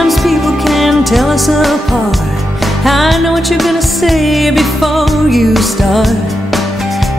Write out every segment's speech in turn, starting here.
Sometimes people can tell us apart. I know what you're gonna say before you start.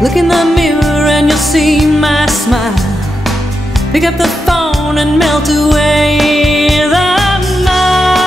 Look in the mirror and you'll see my smile. Pick up the phone and melt away the miles.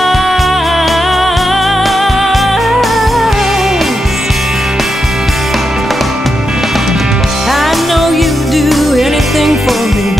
I know you do anything for me.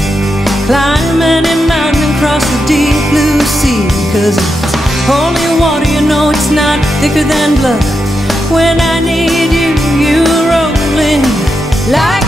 Climb any mountain cross the deep. Cause holy water, you know it's not thicker than blood. When I need you, you're rolling like